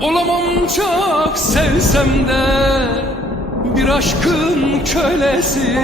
Olamam çok sevsem de Bir aşkın kölesi.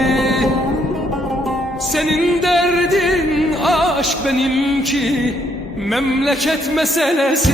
Senin derdin aşk benimki Memleket meselesi.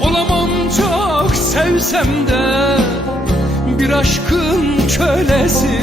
Olamam çok sevsem de Bir aşkın kölesi.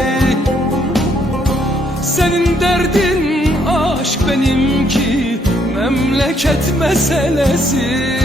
Senin derdin aşk benimki Memleket meselesi.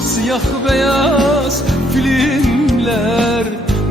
Siyah beyaz filmler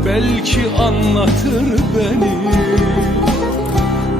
Belki anlatır beni.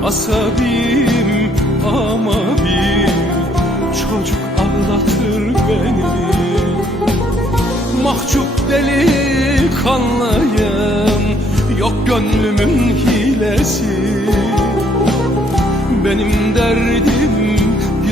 Asabiyim ama bir çocuk ağlatır beni. Mahcup delikanlıyım Yok gönlümün hilesi. Benim derdim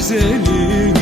güzelim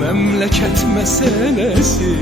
Memleket meselesi